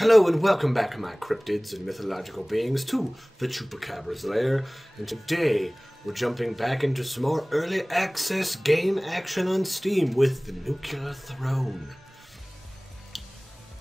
Hello and welcome back, my cryptids and mythological beings, to the Chupacabra's Lair. And today we're jumping back into some more early access game action on Steam with the Nuclear Throne.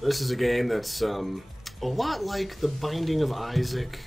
This is a game that's um, a lot like the Binding of Isaac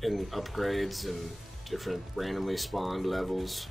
in upgrades and different randomly spawned levels.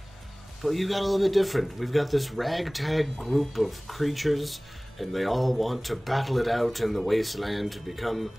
But you got a little bit different. We've got this ragtag group of creatures and they all want to battle it out in the wasteland to become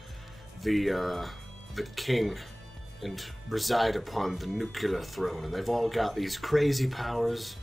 the uh, the king and reside upon the nuclear throne. And they've all got these crazy powers,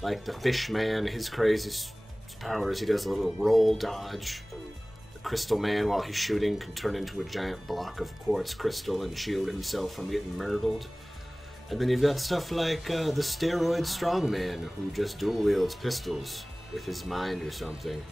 like the fish man. His crazy s- powers, he does a little roll dodge. The crystal man, while he's shooting, can turn into a giant block of quartz crystal and shield himself from getting murgled. And then you've got stuff like uh, the steroid strongman, who just dual wields pistols with his mind or something.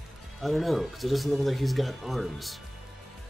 I don't know, because it doesn't look like he's got arms.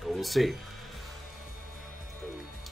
But we'll see.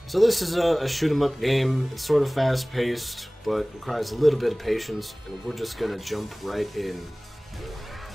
So this is a, a shoot 'em up game. It's sort of fast paced, but requires a little bit of patience, and we're just gonna jump right in.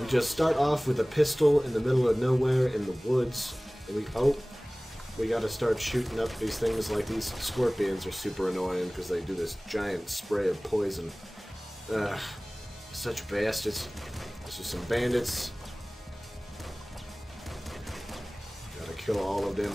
We just start off with a pistol in the middle of nowhere in the woods, and we oh, we gotta start shooting up these things like these scorpions are super annoying because they do this giant spray of poison. Ugh, such bastards. This is some bandits. Kill all of them.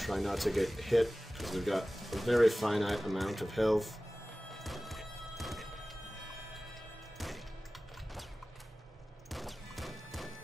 Try not to get hit because we've got a very finite amount of health.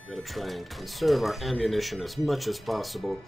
Gotta try and conserve our ammunition as much as possible.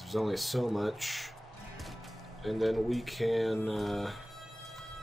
There's only so much. And then we can uh,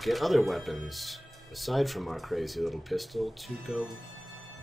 get other weapons, aside from our crazy little pistol, to go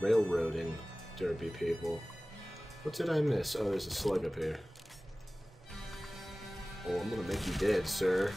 railroading derby people. What did I miss? Oh, there's a slug up here. Oh, I'm gonna make you dead, sir.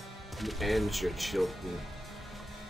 You and your children.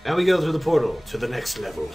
Now we go through the portal to the next level.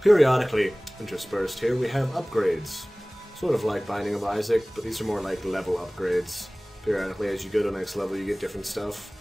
Periodically, interspersed here, we have upgrades. Sort of like Binding of Isaac, but these are more like level upgrades. Periodically, as you go to the next level, you get different stuff.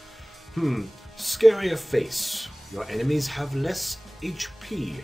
Hmm, scarier face. Your enemies have less HP.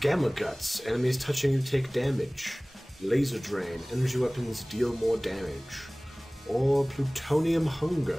Gamma Guts. Enemies touching you take damage. Laser Brain. Energy weapons deal more damage. Or Plutonium Hunger.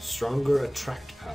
Stronger attract power.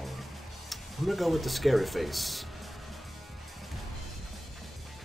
I'm gonna go with the Scary Face.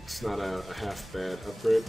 It's not a, a half bad upgrade.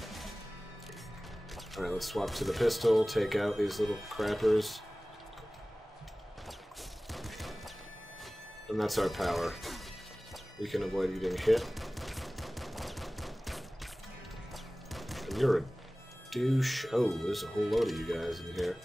Alright, let's swap to the pistol, take out these little crappers. And that's our power. We can avoid getting hit. You're a douche. Oh, there's a whole load of you guys in here.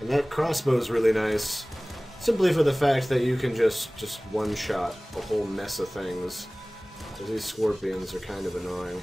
And that crossbow is really nice, simply for the fact that you can just just one shot a whole mess of things. these scorpions are kind of annoying.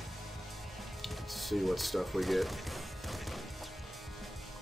Let's see what stuff we get.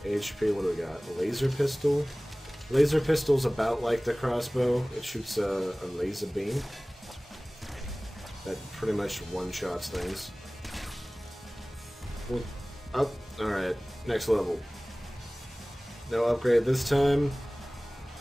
HP, what do we got? Laser pistol. Laser pistol's about like the crossbow. It shoots a, a laser beam that pretty much one shots things. Up. All right, next level. No upgrade this time.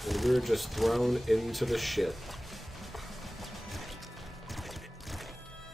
And we're just thrown into the shit.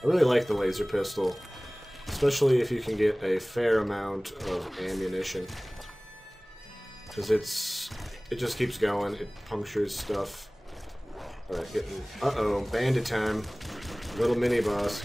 I really like the laser pistol. Especially if you can get a fair amount of ammunition. Because it's... It just keeps going. It punctures stuff. Alright, getting... Uh-oh, bandit time. Little mini-boss.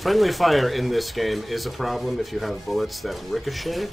Friendly fire in this game is a problem if you have bullets that ricochet.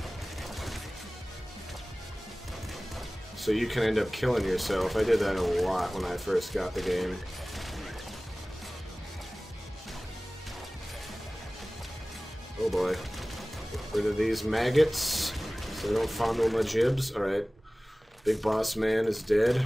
So you can end up killing yourself. I did that a lot when I first got the game. Boy. Get rid of these maggots so they don't fondle my jibs. Alright. Big boss man is dead.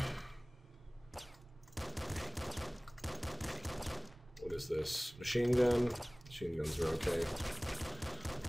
What is this? Machine gun? Machine guns are okay.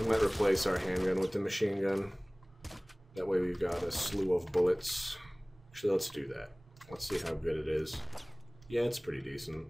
We might replace our handgun with the machine gun. That way we've got a slew of bullets. Actually, let's do that. Let's see how good it is. Yeah, it's pretty decent.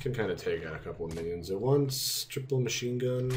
Can kind of take out a couple of minions at once. Triple machine gun.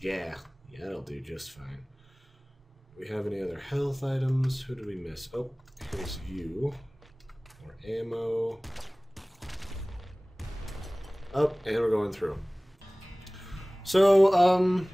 Yeah, yeah, that'll do just fine. We have any other health items? Who did we miss? Oh, here's you. More ammo. Up, oh, and we're going through. So, um,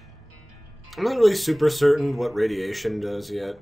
I'm not really super certain what radiation does yet.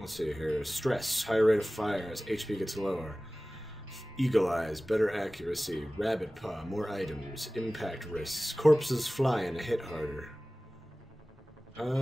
Let's see here. Stress, higher rate of fire as HP gets lower. Eagle eyes, better accuracy. Rabbit paw, more items. Impact wrists. Corpses fly and hit harder. Um,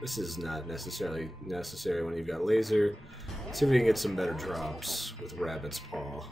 this is not necessarily necessary when you've got laser. Let's see if we can get some better drops with Rabbit's Paw.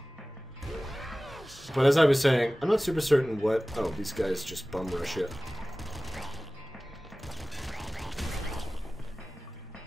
But as I was saying, I'm not super certain what... Oh, these guys just bum rush it.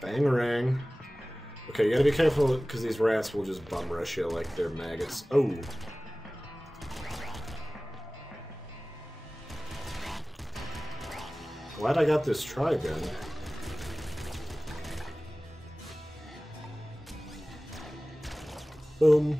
Bangarang. Okay, you gotta be careful, because these rats will just bum rush you like they're maggots. Oh! Glad I got this Trigun. Boom.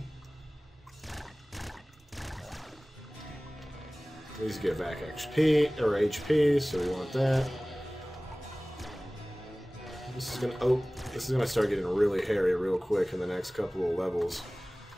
Please get back XP, or HP, so we want that. This is gonna, oh, this is gonna start getting really hairy real quick in the next couple of levels.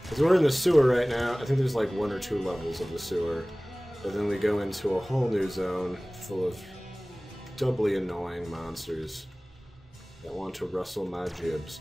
Because we're in the sewer right now, I think there's like one or two levels of the sewer. But then we go into a whole new zone full of doubly annoying monsters that want to rustle my jibs.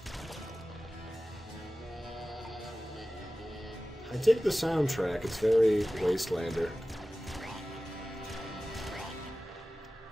I dig the soundtrack, it's very Wastelander.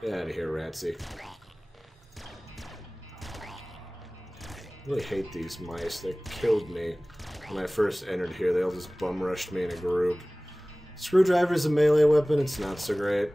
Get out of here, Ratsy. I really hate these mice. They killed me when I first entered here. They all just bum rushed me in a group. Screwdriver is a melee weapon. It's not so great.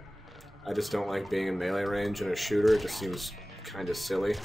I just don't like being in melee range in a shooter. It just seems kind of silly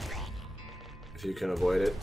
if you can avoid it.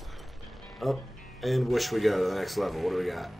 Up and wish we go to the next level. What do we got?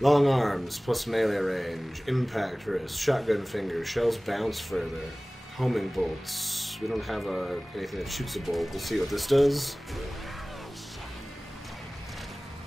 Long arms plus melee range, impact wrist, shotgun fingers, shells bounce further, homing bolts. We don't have uh, anything that shoots a bolt. We'll see what this does.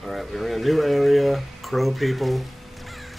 Alright, we're in a new area. Crow people.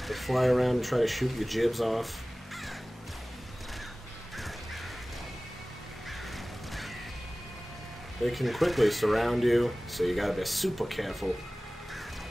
They fly around and try to shoot your jibs off. They can quickly surround you, so you gotta be super careful.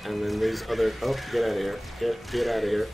And then these other... Oh, get out of here. Get, get out of here.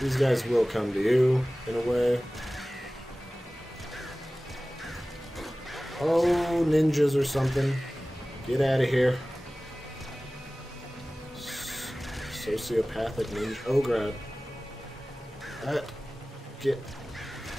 These guys will come to you, in a way. Oh, ninjas or something. Get out of here. Sociopathic ninja. Oh, God. Uh, get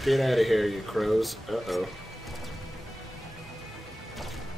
Get out of here, you crows. Uh-oh.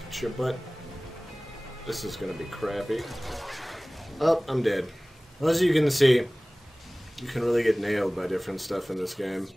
It's your butt. This is gonna be crappy. Oh, I'm dead. As you can see, you can really get nailed by different stuff in this game.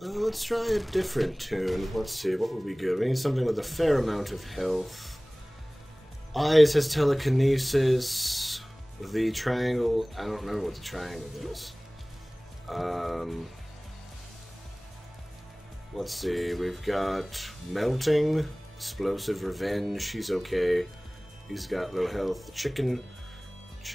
Uh, let's try a different tune. Let's see, what would be good? We need something with a fair amount of health. Eyes has telekinesis. The triangle, I don't remember what the triangle is. Um, Let's see, we've got Melting, Explosive Revenge, he's okay. He's got low health. Chicken,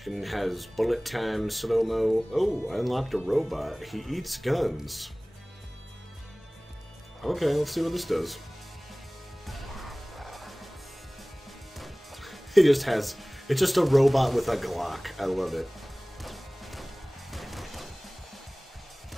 Has bullet time, slow-mo. Oh, I unlocked a robot. He eats guns. Okay, let's see what this does. He just has... It's just a robot with a Glock. I love it.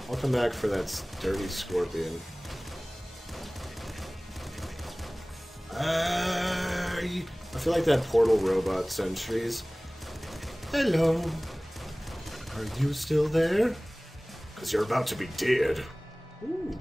I'll come back for that dirty scorpion. Uh, I feel like that portal robot sentries. Hello. Are you still there? Because you're about to be dead. Ooh.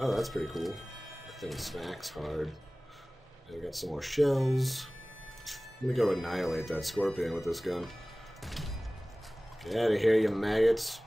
Oh, that's pretty cool. That thing smacks hard. I got some more shells. I'm gonna go annihilate that scorpion with this gun. Get out of here, you maggots.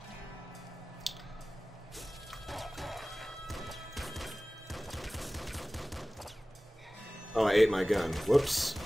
Oh, I ate my gun. Whoops.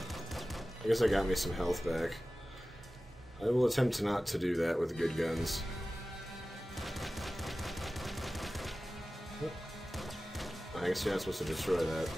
I guess I got me some health back. I will attempt not to do that with good guns. I guess you're not supposed to destroy that.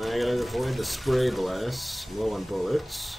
I gotta avoid the spray blast. Low on bullets.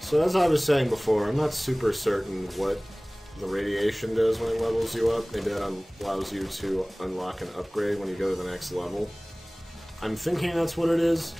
So as I was saying before, I'm not super certain what the radiation does when it levels you up. Maybe that allows you to unlock an upgrade when you go to the next level. I'm thinking that's what it is,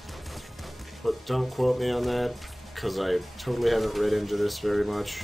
but don't quote me on that, because I totally haven't read into this very much.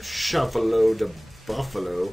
Shuffalo de Buffalo.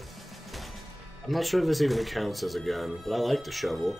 I'm not sure if this even counts as a gun, but I like the shovel.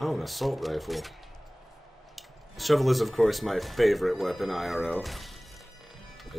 Oh, an assault rifle. Shovel is, of course, my favorite weapon, IRO.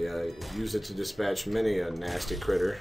Uh, use it to dispatch many a nasty critter.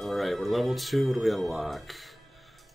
Alright, we're level 2. What do we unlock?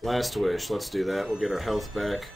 Last wish. Let's do that. We'll get our health back.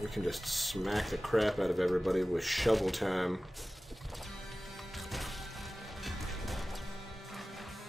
We can just smack the crap out of everybody with shovel time.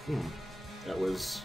Hmm. That was...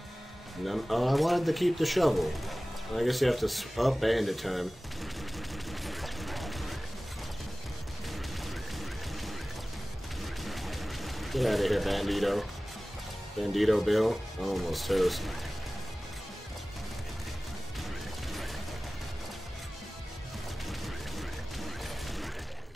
Oh, I wanted to keep the shovel. I guess you have to... Up bandit time. Get out of here, Bandito. Bandito Bill. Almost toast.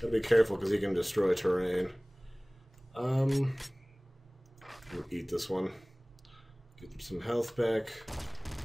Gotta be careful because he can destroy terrain. Um, eat this one. Get some health back.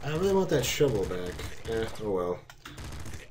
I really want that shovel back. Eh, oh well.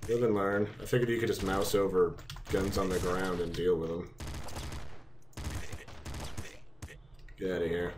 Live and learn. I figured you could just mouse over guns on the ground and deal with them. Get out of here.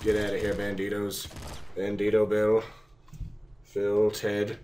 Get out of here, banditos. Bandito Bill. Phil, Ted.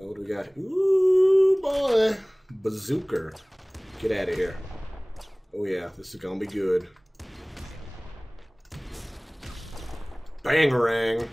Oh, what do we got? Ooh, boy. Bazooka. Get out of here. Oh yeah, this is gonna be good. Bangarang!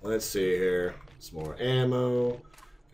Let's see here. Some more ammo.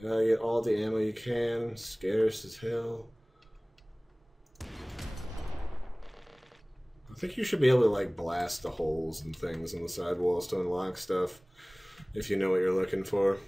Uh, get all the ammo you can. Scarce as hell. I think you should be able to like blast the holes and things in the sidewalls to unlock stuff if you know what you're looking for.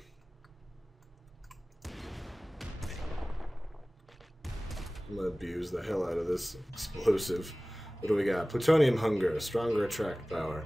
I'm gonna abuse the hell out of this explosive. What do we got? Plutonium hunger, stronger attract power.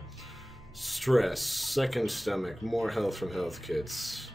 Stress, second stomach, more health from health kits.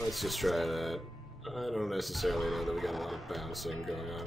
Let's just try that. I don't necessarily know that we got a lot of bouncing going on.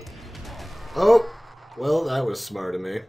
Oh! Well, that was smart of me.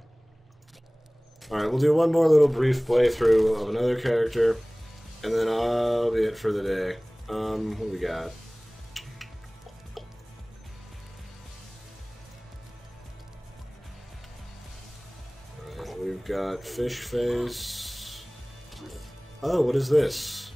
Alright, we'll do one more little brief playthrough of another character, and then I'll be it for the day. Um, what we got? we've got Fish Face. Oh, what is this?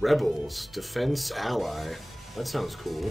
Rebels. Defense Ally. That sounds cool.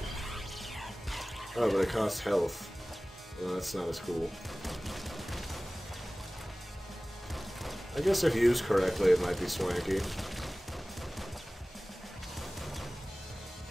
Oh, but it costs health. That's not as cool. I guess if used correctly, it might be swanky.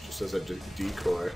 Just as a decoy.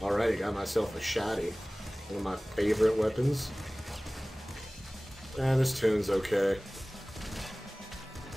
Alrighty, got myself a shotty. One of my favorite weapons. Eh, this tune's okay.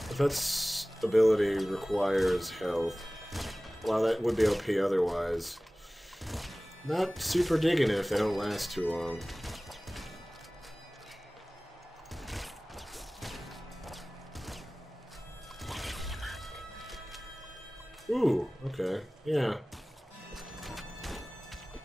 If that ability requires health, while that would be OP otherwise, not super digging it if they don't last too long. Ooh, okay, yeah.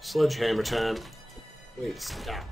Sledgehammer time. Wait, stop.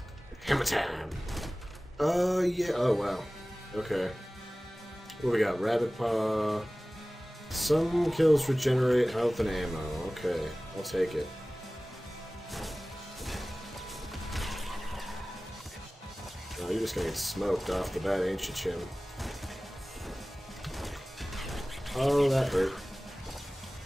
Hammer time! Uh, yeah. Oh, wow. Okay. What we got? Rabbit Paw. Some kills regenerate health and ammo. Okay, I'll take it. Oh, you're just gonna get smoked off the bat, ain't you, Chim? Oh, that hurt.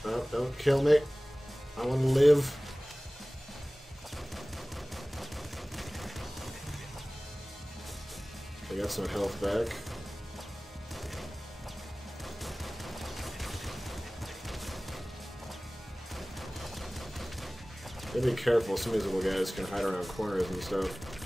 Oh, don't kill me. I want to live. I got some health back. Gotta be careful, some of these little guys can hide around corners and stuff.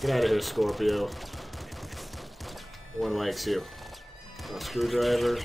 Get out of here, Scorpio. One likes you. A screwdriver.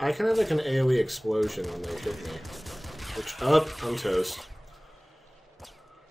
I kind of like an AoE explosion when they hit me. Which, up, I'm toast.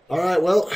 All right, well,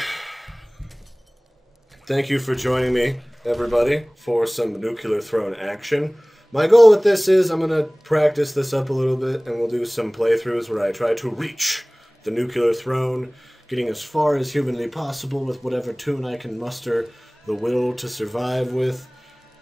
thank you for joining me, everybody, for some nuclear throne action. My goal with this is I'm going to practice this up a little bit, and we'll do some playthroughs where I try to reach the nuclear throne, getting as far as humanly possible with whatever tune I can muster the will to survive with,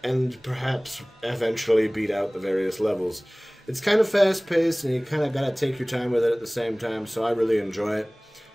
and perhaps eventually beat out the various levels. It's kind of fast paced, and you kind of got to take your time with it at the same time, so I really enjoy it.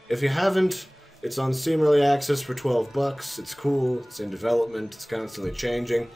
If you haven't, it's on Steam Early Access for 12 bucks. It's cool, it's in development, it's constantly changing.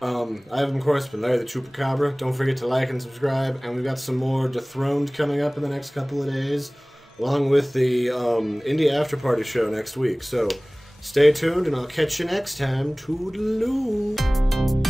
Um, I have, of course, been Larry the Chupacabra. Don't forget to like and subscribe. And we've got some more Dethroned coming up in the next couple of days, along with the um, Indie After Party show next week. So stay tuned, and I'll catch you next time. Toodaloo.